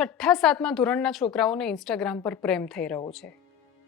છઠ્ઠા સાતમા ધોરણના છોકરાઓને ઇન્સ્ટાગ્રામ પર પ્રેમ થઈ રહ્યો છે.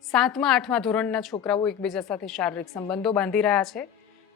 સાતમા આઠમા ધોરણના છોકરાઓ એકબીજા સાથે શારીરિક સંબંધો બાંધી રહ્યા છે.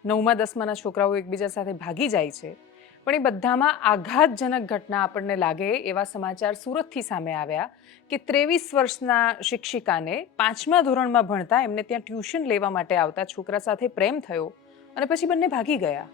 નવમા દસમાના છોકરાઓ એકબીજા સાથે ભાગી જાય છે. પણ એ બધામાં આઘાતજનક ઘટના આપણને લાગે એવા સમાચાર સુરતથી સામે આવ્યા કે ત્રેવીસ વર્ષના શિક્ષિકાને પાંચમા ધોરણમાં ભણતા એમને ત્યાં ટ્યુશન લેવા માટે આવતા છોકરા સાથે પ્રેમ થયો અને પછી બંને ભાગી ગયા.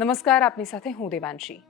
નમસ્કાર, આપની સાથે હું દેવાંશી.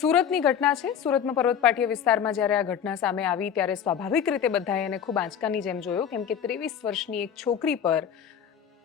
સુરતની ઘટના છે. સુરતમાં પર્વતપાટીય વિસ્તારમાં જ્યારે આ ઘટના સામે આવી ત્યારે સ્વાભાવિક રીતે બધાએ એને ખૂબ આંચકાની જેમ જોયો, કેમ કે ત્રેવીસ વર્ષની એક છોકરી પર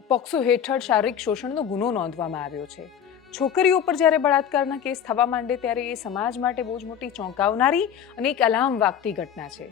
પોક્સો હેઠળ શારીરિક શોષણનો ગુનો નોંધવામાં આવ્યો છે. છોકરીઓ પર જ્યારે બળાત્કારના કેસ થવા માંડે ત્યારે એ સમાજ માટે બહુ જ મોટી ચોંકાવનારી અને એક અલાર્મ વાગતી ઘટના છે.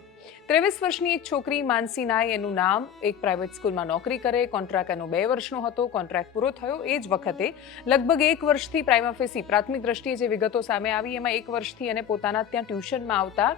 ત્રેવીસ વર્ષની એક છોકરી માનસી નાય, એનું નામ એક પ્રાઇવેટ સ્કૂલમાં નોકરી કરે કોન્ટ્રાક્ટ એનો બે વર્ષનો હતો કોન્ટ્રાક્ટ પૂરો થયો. એ જ વખતે લગભગ એક વર્ષથી પ્રાઇમા ફેસી પ્રાથમિક દ્રષ્ટિએ જે વિગતો સામે આવી, એમાં એક વર્ષથી એને પોતાના ત્યાં ટ્યુશનમાં આવતા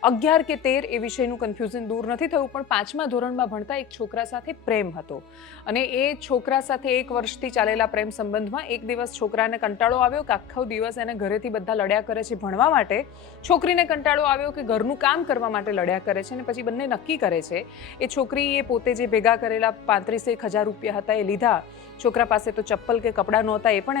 અગિયાર કે તેર એ વિષયનું કન્ફ્યુઝન દૂર નથી થયું, પણ પાંચમા ધોરણમાં ભણતા એક છોકરા સાથે પ્રેમ હતો. અને એ છોકરા સાથે એક વર્ષથી ચાલેલા પ્રેમ સંબંધમાં એક દિવસ છોકરાને કંટાળો આવ્યો કે આખો દિવસ એને ઘરેથી બધા લડ્યા કરે છે ભણવા માટે. છોકરીને કંટાળો આવ્યો કે ઘરનું કામ કરવા માટે લડ્યા કરે છે અને પછી બંને નક્કી કરે છે. એ છોકરી એ પોતે જે ભેગા કરેલા પાંત્રીસેક હજાર રૂપિયા હતા એ લીધા. છોકરા પાસે તો ચપ્પલ કે કપડાં નહોતા, એ પણ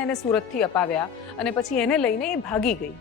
એને સુરતથી અપાવ્યા અને પછી એને લઈને એ ભાગી ગઈ.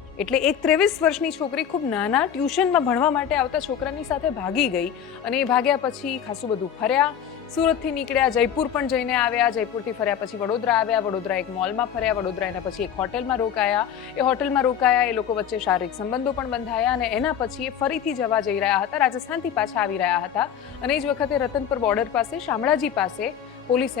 એટલે એક ત્રેવીસ વર્ષની છોકરી ખૂબ નાના ટ્યુશનમાં ભણવા માટે આવતા છોકરાની સાથે ભાગી ગઈ અને એ ભાગ્યા પછી ખાસું બધું ફર્યા. સુરતથી નીકળ્યા, જયપુર પણ જઈને આવ્યા. જયપુરથી ફર્યા પછી વડોદરા આવ્યા. વડોદરા એક મોલમાં ફર્યા. વડોદરા એના પછી એક હોટેલમાં રોકાયા. એ હોટેલમાં રોકાયા, એ લોકો વચ્ચે શારીરિક સંબંધો પણ બંધાયા અને એના પછી એ ફરીથી જવા જઈ રહ્યા હતા. રાજસ્થાનથી પાછા આવી રહ્યા હતા અને એ જ વખતે રતનપર બોર્ડર પાસે શામળાજી પાસે પોલીસે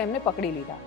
એમને પકડી લીધા.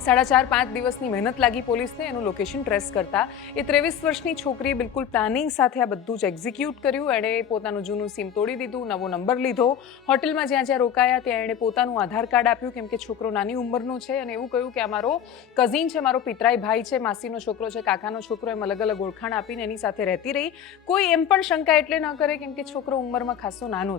સાડા ચાર, પાંચ દિવસની મહેનત લાગી પોલીસને એનું લોકેશન ટ્રેસ કરતા. એ ત્રેવીસ વર્ષની છોકરીએ બિલકુલ પ્લાનિંગ સાથે આ બધું જ એક્ઝિક્યુટ કર્યું. એણે પોતાનું જૂનું સિમ તોડી દીધું, નવો નંબર લીધો. હોટલમાં જ્યાં જ્યાં રોકાયા ત્યાં એણે પોતાનું આધાર કાર્ડ આપ્યું, કેમ કે છોકરો નાની ઉંમરનો છે અને એવું કહ્યું કે આ મારો કઝિન છે, મારો પિતરાઈ ભાઈ છે, માસીનો છોકરો છે, કાકાનો છોકરો, એમ અલગ અલગ ઓળખાણ આપીને એની સાથે રહેતી રહી. કોઈ એમ પણ શંકા એટલે ન કરે, કેમ કે છોકરો ઉંમરમાં ખાસો નાનો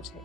છે.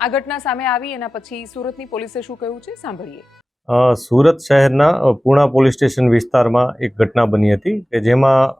આ ઘટના સામે આવી, એના પછી સુરતની પોલીસે શું કહ્યું છે? સાંભળીએ. સુરત શહેરના પૂણા પોલીસ સ્ટેશન વિસ્તારમાં એક ઘટના બની હતી કે જેમાં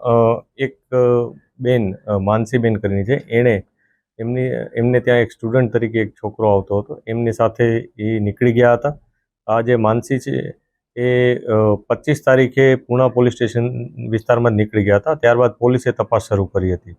એક બેન માનસીબેન કરીને છે. એણે એમની, એમને ત્યાં એક સ્ટુડન્ટ તરીકે એક છોકરો આવતો હતો. એમની સાથે એ નીકળી ગયા હતા. આ જે માનસી છે એ પચીસ તારીખે પૂણા પોલીસ સ્ટેશન વિસ્તારમાં નીકળી ગયા હતા. ત્યારબાદ પોલીસે તપાસ શરૂ કરી હતી.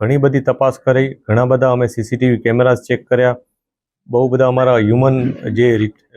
ઘણી બધી તપાસ કરી. ઘણા બધા અમે સીસીટીવી કેમેરાઝ ચેક કર્યા. બહુ બધા અમારા હ્યુમન જે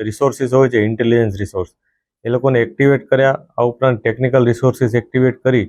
રિસોર્સિસ હોય છે ઇન્ટેલિજન્સ રિસોર્સ એ લોકોને એક્ટિવેટ કર્યા. આ ઉપરાંત ટેકનિકલ રિસોર્સિસ એક્ટિવેટ કરી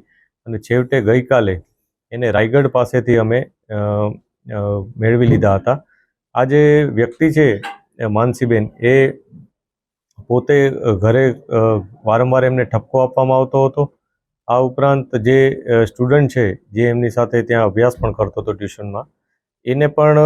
અને છેવટે ગઈકાલે એને રાયગઢ પાસેથી અમે મેળવી લીધા હતા. આ જે વ્યક્તિ છે માનસીબેન, એ પોતે ઘરે વારંવાર એમને ઠપકો આપવામાં આવતો હતો. આ ઉપરાંત જે સ્ટુડન્ટ છે, જે એમની સાથે ત્યાં અભ્યાસ પણ કરતો હતો ટ્યુશનમાં એને પણ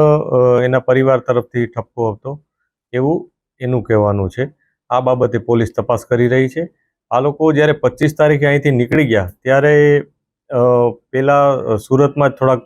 એના પરિવાર તરફથી ઠપકો હતો. એવું એનું કહેવાનું છે. આ બાબતે પોલીસ તપાસ કરી રહી છે. આ લોકો જ્યારે પચીસ તારીખે અહીંથી નીકળી ગયા, ત્યારે પહેલાં સુરતમાં થોડાક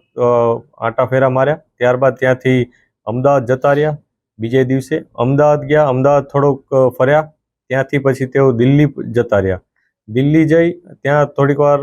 આંટાફેરા માર્યા. ત્યારબાદ ત્યાંથી અમદાવાદ જતા રહ્યા. બીજે દિવસે અમદાવાદ ગયા. અમદાવાદ થોડોક ફર્યા. ત્યાંથી પછી તેઓ દિલ્હી જતા રહ્યા. દિલ્હી જઈ, ત્યાં થોડીક વાર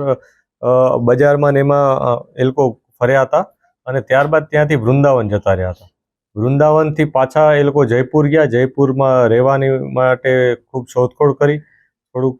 બજારમાં ને એમાં એ લોકો ફર્યા હતા. અને ત્યારબાદ ત્યાંથી વૃંદાવન જતા રહ્યા હતા. વૃંદાવનથી પાછા એ લોકો જયપુર ગયા. જયપુરમાં રહેવાની માટે ખૂબ શોધખોળ કરી. થોડુંક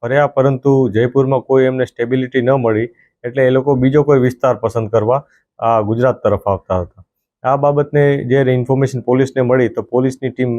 ફર્યા, પરંતુ જયપુરમાં કોઈ એમને સ્ટેબિલિટી ન મળી, એટલે એ લોકો બીજો કોઈ વિસ્તાર પસંદ કરવા આ ગુજરાત તરફ આવતા હતા. આ બાબતને જ્યારે ઇન્ફોર્મેશન પોલીસને મળી, તો પોલીસની ટીમ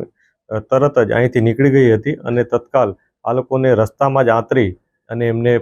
તરત જ અહીંથી નીકળી ગઈ હતી અને તત્કાલ આ લોકોને રસ્તામાં જ આંતરી અને એમને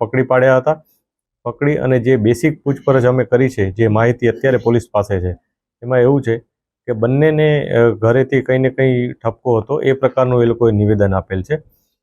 પકડી પાડ્યા હતા. પકડી અને જે બેસિક પૂછપરછ અમે કરી છે, જે માહિતી અત્યારે પોલીસ પાસે છે, એમાં એવું છે કે બંનેને ઘરેથી કંઈ ને કંઈ ઠપકો હતો, એ પ્રકારનું એ લોકોએ નિવેદન આપેલ છે.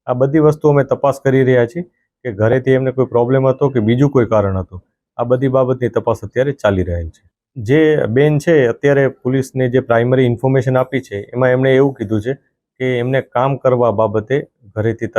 આ બધી વસ્તુ અમે તપાસ કરી રહ્યા છીએ કે ઘરેથી એમને કોઈ પ્રોબ્લેમ હતો કે બીજું કોઈ કારણ હતું. આ બધી બાબતની તપાસ અત્યારે ચાલી રહેલ છે. જે બેન છે, અત્યારે પોલીસને જે પ્રાઇમરી ઇન્ફોર્મેશન આપી છે, એમાં એમણે એવું કીધું છે કે એમને કામ કરવા બાબતે ઘરેથી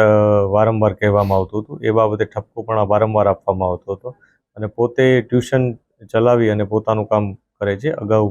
વારંવાર કહેવામાં આવતું હતું. એ બાબતે ઠપકો પણ વારંવાર આપવામાં આવતો હતો અને પોતે ટ્યુશન ચલાવી અને પોતાનું કામ કરે છે. અગાઉ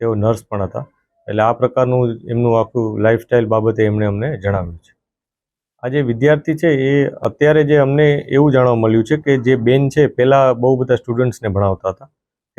તેઓ નર્સ પણ હતા. એટલે આ પ્રકારનું એમનું આખું લાઈફસ્ટાઈલ બાબતે એમણે અમને જણાવ્યું છે. આ જે વિદ્યાર્થી છે એ અત્યારે જે અમને એવું જાણવા મળ્યું છે કે જે બેન છે પહેલાં બહુ બધા સ્ટુડન્ટ્સને ભણાવતા હતા.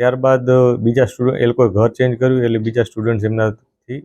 ત્યારબાદ બીજા સ્ટુડન્ટ એ લોકોએ ઘર ચેન્જ કર્યું એટલે બીજા સ્ટુડન્ટ્સ એમનાથી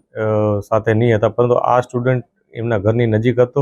સાથે નહીં હતા. પરંતુ આ સ્ટુડન્ટ એમના ઘરની નજીક હતો.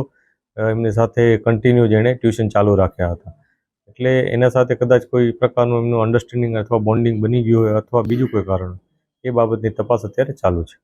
એમની સાથે કન્ટિન્યુ જેણે ટ્યુશન ચાલુ રાખ્યા હતા. એટલે એના સાથે કદાચ કોઈ પ્રકારનું એમનું અન્ડરસ્ટેન્ડિંગ અથવા બોન્ડિંગ બની ગયું હોય અથવા બીજું કોઈ કારણ એ બાબતની તપાસ અત્યારે ચાલુ છે.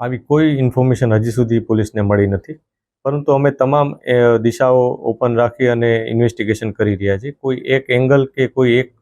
આવી કોઈ ઇન્ફોર્મેશન હજી સુધી પોલીસને મળી નથી. પરંતુ અમે તમામ દિશાઓ ઓપન રાખી અને ઇન્વેસ્ટિગેશન કરી રહ્યા છીએ. કોઈ એક એંગલ કે કોઈ એક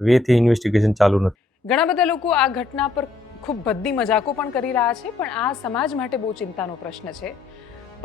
વેથી ઇન્વેસ્ટિગેશન ચાલુ નથી. ઘણા બધા લોકો આ ઘટના પર ખૂબ બધી મજાકો પણ કરી રહ્યા છે, પણ આ સમાજ માટે બહુ ચિંતાનો પ્રશ્ન છે.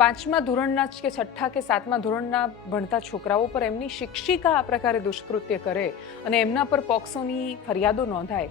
પાંચમા ધોરણના કે છઠ્ઠા કે સાતમા ધોરણના ભણતા છોકરાઓ પર એમની શિક્ષિકા આ પ્રકારે દુષ્કૃત્ય કરે અને એમના પર પોક્સોની ફરિયાદો નોંધાય,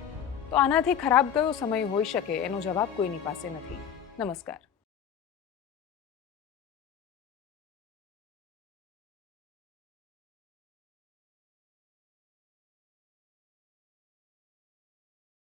તો આનાથી ખરાબ કયો સમય હોઈ શકે? એનો જવાબ કોઈની પાસે નથી. નમસ્કાર.